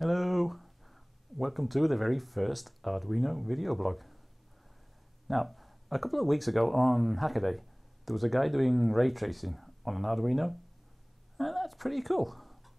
Hello, welcome to the very first Arduino video blog. Now, a couple of weeks ago on Hackaday, there was a guy doing ray tracing on an Arduino, and that's pretty cool,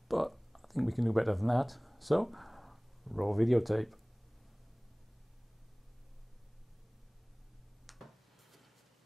but I think we can do better than that, so roll videotape.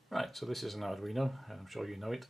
Right, so this is an Arduino, and I'm sure you know it.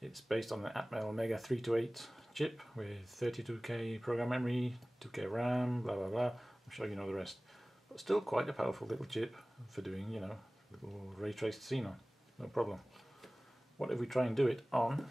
It's based on the Atmel Mega 328 chip with 32k program memory, 2k RAM, blah blah blah. I'm sure you know the rest. But still quite a powerful little chip for doing, you know, little ray traced Xenon. No problem. What if we try and do it on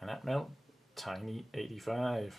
an Atmel Tiny 85?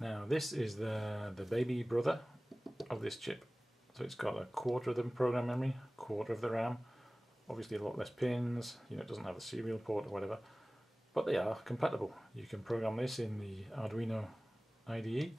Now this is the, the baby brother of this chip. So it's got a quarter of the program memory, quarter of the RAM, obviously a lot less pins, you know, it doesn't have a serial port or whatever, but they are compatible. You can program this in the Arduino IDE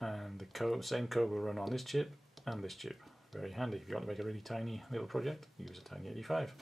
and the code, same code will run on this chip and this chip. Very handy if you want to make a really tiny little project, use a Tiny 85.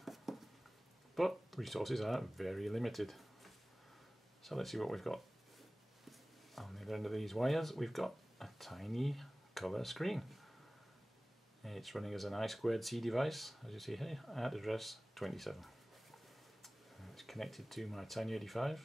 But resources are very limited. So let's see what we've got. On the other end of these wires, we've got a tiny color screen. It's running as an I2C device, as you see here, at address 27 connected to my Tiny 85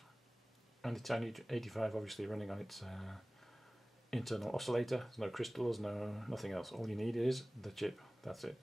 and the Tiny 85 obviously running on its uh, internal oscillator, there's no crystals, no nothing else. All you need is the chip, that's it.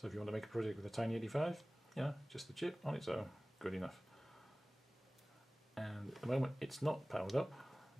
So if you want to make a project with a Tiny 85, yeah, just the chip on its own, good enough. And at the moment it's not powered up.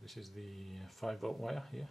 This is the 5 volt wire here.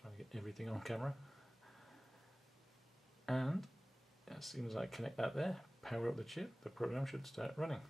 Trying to get everything on camera. And as soon as I connect that there, power up the chip, the program should start running.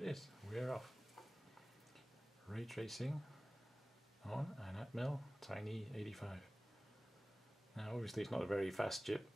It is, we're off. Ray tracing on an Atmel Tiny 85. Now obviously it's not a very fast chip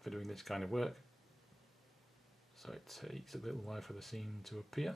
for doing this kind of work. So it takes a little while for the scene to appear.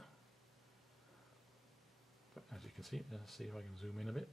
But as you can see, let's see if I can zoom in a bit.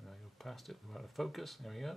And I go past it, out of focus, there we go.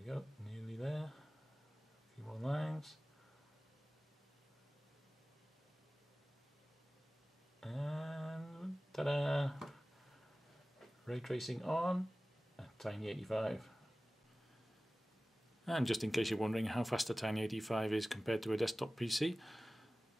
We go, nearly there. A few more lines. And ta-da! Ray tracing on Tiny 85. And just in case you're wondering how fast a Tiny 85 is compared to a desktop PC,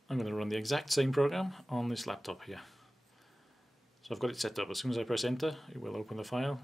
I'm going to run the exact same program on this laptop here. So I've got it set up. As soon as I press enter, it will open the file,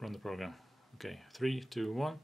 run the program. Okay, three, two, one.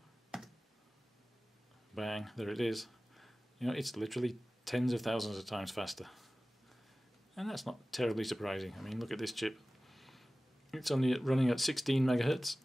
Bang, there it is. You know, it's literally tens of thousands of times faster. And that's not terribly surprising. I mean, look at this chip. It's only running at 16 megahertz,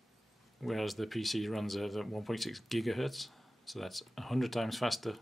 whereas the PC runs at 1.6 gigahertz. So that's 100 times faster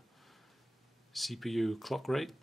CPU clock rate.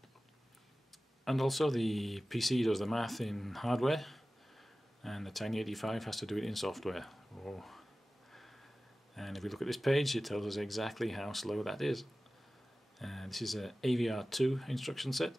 And also the PC does the math in hardware, and the Tiny 85 has to do it in software. Oh. And if we look at this page, it tells us exactly how slow that is. And this is a AVR2 instruction set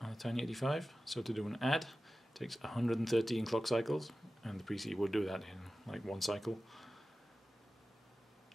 on a Tiny 85. So to do an add, it takes 113 clock cycles, and the PC would do that in like one cycle.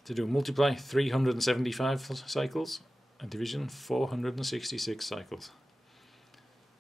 To do a multiply, 375 cycles, a division, 466 cycles.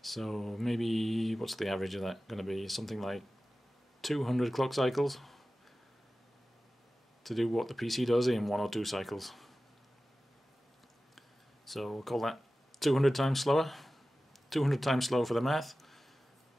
So maybe, what's the average of that going to be? Something like 200 clock cycles to do what the PC does in one or two cycles. So we'll call that 200 times slower, 200 times slower for the math,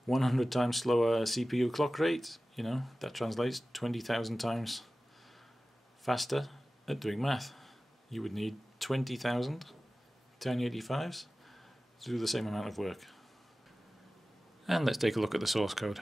100 times slower CPU clock rate, you know, that translates 20,000 times faster at doing math. You would need 20,000 Tiny 85s to do the same amount of work. And let's take a look at the source code.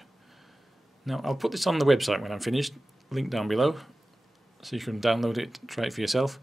Now I'll put this on the website when I'm finished, link down below, so you can download it, try it for yourself.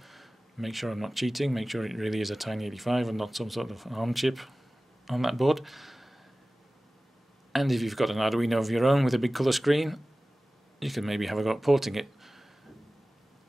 Make sure I'm not cheating, make sure it really is a Tiny 85 and not some sort of ARM chip on that board. And if you've got an Arduino of your own with a big colour screen, you can maybe have a go at porting it.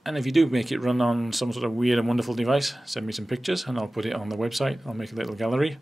And if you do make it run on some sort of weird and wonderful device, send me some pictures and I'll put it on the website. I'll make a little gallery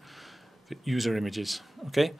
of user images. Okay.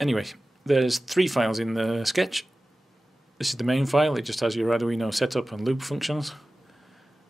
Anyway, there's three files in the sketch. This is the main file, it just has your Arduino setup and loop functions.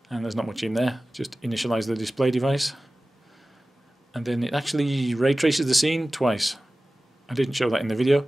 and there's not much in there. Just initialize the display device. And then it actually ray traces the scene twice. I didn't show that in the video,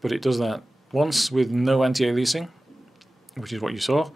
but it does that once with no anti-aliasing, which is what you saw,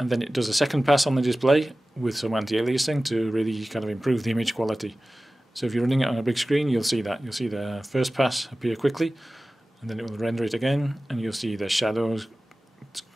and then it does a second pass on the display with some anti-aliasing to really kind of improve the image quality. So if you're running it on a big screen, you'll see that. You'll see the first pass appear quickly, and then it will render it again, and you'll see the shadows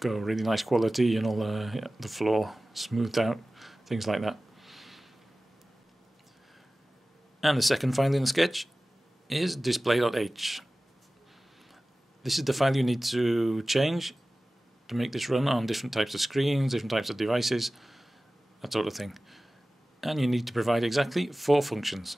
go really nice quality and all the, the floor smoothed out, things like that. And the second file in the sketch is display.h. This is the file you need to change to make this run on different types of screens, different types of devices, that sort of thing. And you need to provide exactly four functions.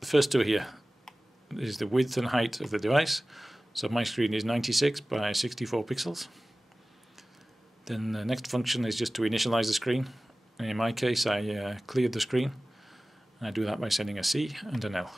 The first two here is the width and height of the device. So my screen is 96 by 64 pixels. Then the next function is just to initialize the screen. And in my case, I uh, cleared the screen. I do that by sending a C and an L.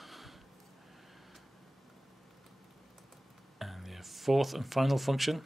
And the fourth and final function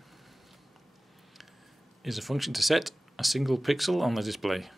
is a function to set a single pixel on the display.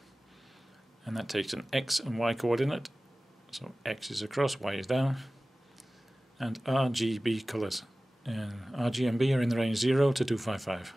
And that takes an X and Y coordinate. So X is across, Y is down. And RGB colors. And RG and B are in the range 0 to 255.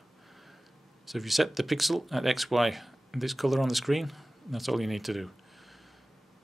So if you set the pixel at XY, this color on the screen, that's all you need to do.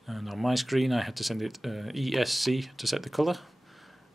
And on my screen I had to send it uh, ESC to set the color,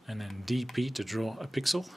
and then DP to draw a pixel,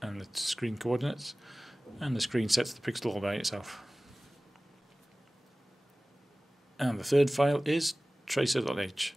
and the screen coordinates, and the screen sets the pixel all by itself. And the third file is tracer.h.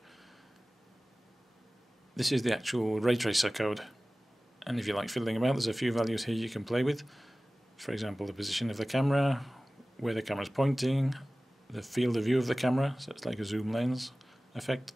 This is the actual ray tracer code. And if you like fiddling about, there's a few values here you can play with. For example, the position of the camera, where the camera is pointing, the field of view of the camera, so it's like a zoom lens effect,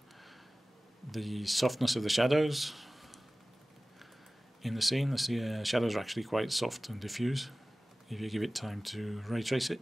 the softness of the shadows in the scene. The uh, shadows are actually quite soft and diffuse if you give it time to ray trace it.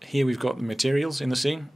Here we've got the materials in the scene.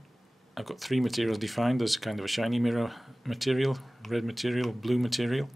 I've got three materials defined. There's kind of a shiny mirror material, red material, blue material.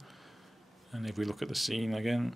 And if we look at the scene again,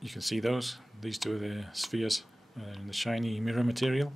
you can see those. These two are the spheres uh, in the shiny mirror material,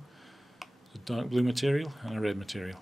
a dark blue material and a red material.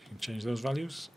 You can change those values.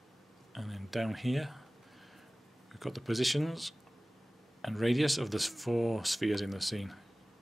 And then down here, we've got the positions and radius of the four spheres in the scene.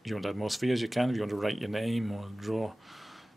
If you want to add more spheres, you can. If you want to write your name or draw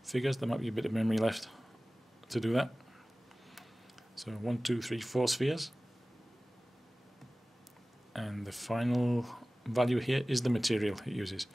figures, there might be a bit of memory left to do that. So one, two, three, four spheres and the final value here is the material it uses.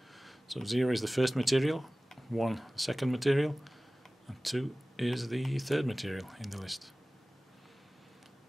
So 0 is the first material, 1 the second material, and 2 is the third material in the list.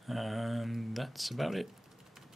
And that's about it.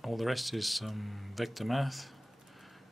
All the rest is some vector math,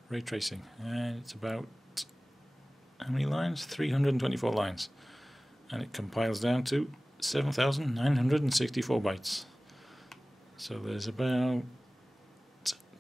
ray tracing, and it's about how many lines? 324 lines. And it compiles down to 7,964 bytes. So there's about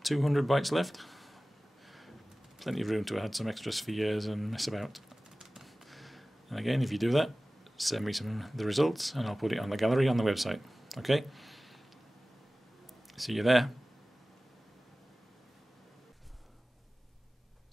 200 bytes left. Plenty of room to add some extra spheres and mess about. And again, if you do that, send me some the results and I'll put it on the gallery on the website. Okay? See you there.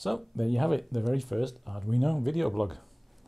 So, there you have it, the very first Arduino video blog.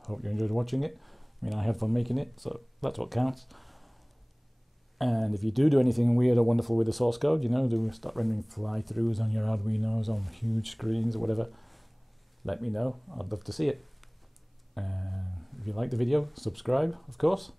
Hope you enjoyed watching it. I mean, I had fun making it, so that's what counts. And if you do do anything weird or wonderful with the source code, you know, do start rendering fly-throughs on your Arduinos on huge screens or whatever, let me know. I'd love to see it. And if you like the video, subscribe, of course.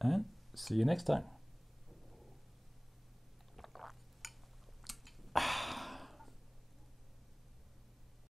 And see you next time.